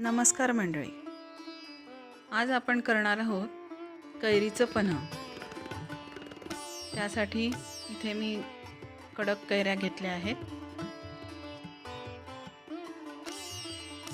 नमस्कार मंडळी. आज आपण करणार आहोत कैरीचं पन्ह. त्यासाठी इथे मी कडक कैऱ्या घेतल्या आहेत.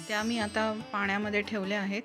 त्या मी आता पाण्यामध्ये ठेवल्या आहेत.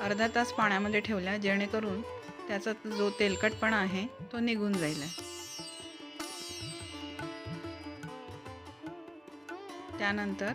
अर्धा तास पाण्यामध्ये ठेवल्या जेणेकरून त्याचा जो तेलकटपणा आहे तो निघून जाईल. त्यानंतर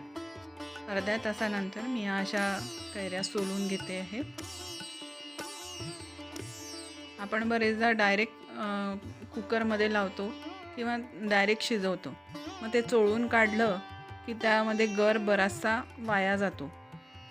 अर्ध्या तासानंतर मी अशा कैऱ्या सोलून घेते आहे. आपण बरेचदा डायरेक्ट कुकरमध्ये लावतो किंवा डायरेक्ट शिजवतो. मग ते चोळून काढलं की त्यामध्ये गर बराचसा वाया जातो.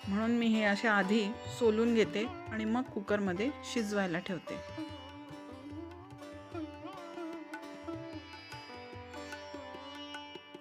म्हणून मी हे अशा आधी सोलून घेते आणि मग कुकरमध्ये शिजवायला ठेवते.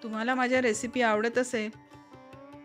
तुम्हाला माझ्या रेसिपी आवडत असेल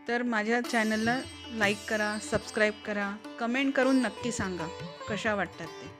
तर माझ्या चॅनलला लाईक करा सबस्क्राईब करा कमेंट करून नक्की सांगा कशा वाटतात ते.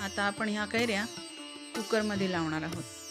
आता आपण ह्या कैऱ्या कुकरमध्ये लावणार आहोत.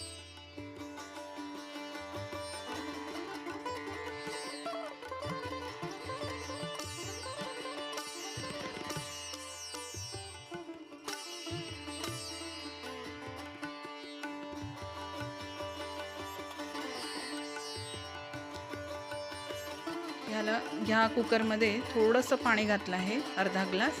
ह्याला ह्या कुकरमध्ये थोडंसं पाणी घातलं आहे अर्धा ग्लास.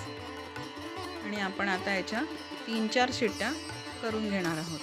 आणि आपण आता याच्या तीन चार शिट्ट्या करून घेणार आहोत.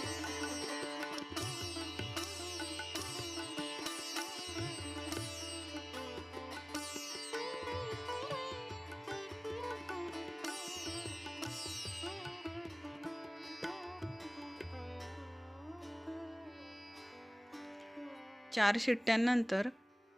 चार शिट्ट्यांनंतर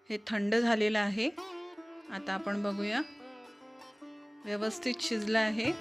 हे थंड झालेलं आहे. आता आपण बघूया. व्यवस्थित शिजलं आहे.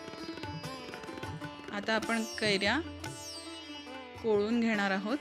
आता आपण कैऱ्या कोळून घेणार आहोत.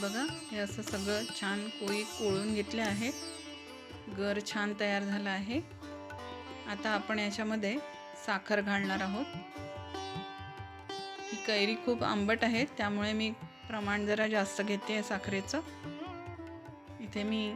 बघा हे असं सगळं छान कोळी कोळून घेतले आहेत गर छान तयार झाला आहे. आता आपण याच्यामध्ये साखर घालणार आहोत. ही कैरी खूप आंबट आहे त्यामुळे मी प्रमाण जरा जास्त घेते आहे साखरेचं. इथे मी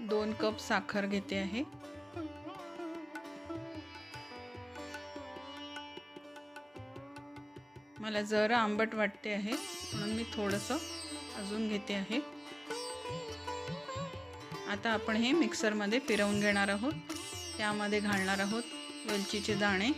दोन कप साखर घेते आहे. मला जरा आंबट वाटते आहे म्हणून मी थोडंसं अजून घेते आहे. आता आपण हे मिक्सरमध्ये फिरवून घेणार आहोत. त्यामध्ये घालणार आहोत वेलचीचे दाणे.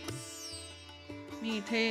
मी इथे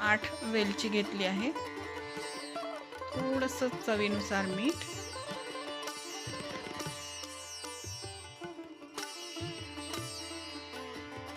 आठ वेलची घेतली आहे. थोडंसं चवीनुसार मीठ.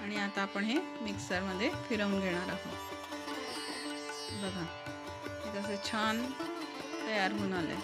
आणि आता आपण हे मिक्सरमध्ये फिरवून घेणार आहोत. बघा कसं छान तयार होऊन आलं आहे.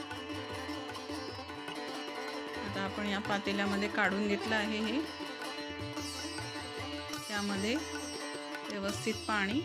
आता आपण या पातेल्यामध्ये काढून घेतलं आहे हे. त्यामध्ये व्यवस्थित पाणी.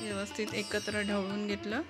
व्यवस्थित एकत्र ढवळून घेतलं.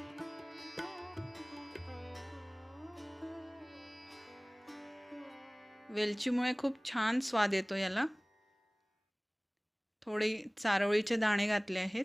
वेलचीमुळे खूप छान स्वाद येतो याला. थोडे चारोळीचे दाणे घातले आहेत.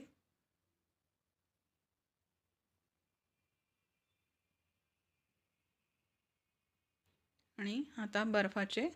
आणि आता बर्फाचे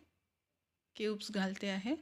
क्यूब्स घालते आहे.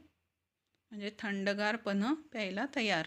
म्हणजे थंडगार पन्ह प्यायला तयार.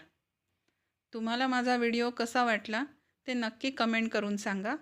तुम्हाला माझा व्हिडिओ कसा वाटला ते नक्की कमेंट करून सांगा.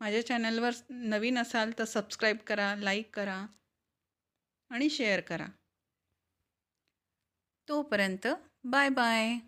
माझ्या चॅनलवर नवीन असाल तर सबस्क्राईब करा लाईक करा आणि शेअर करा. तोपर्यंत Bye-bye.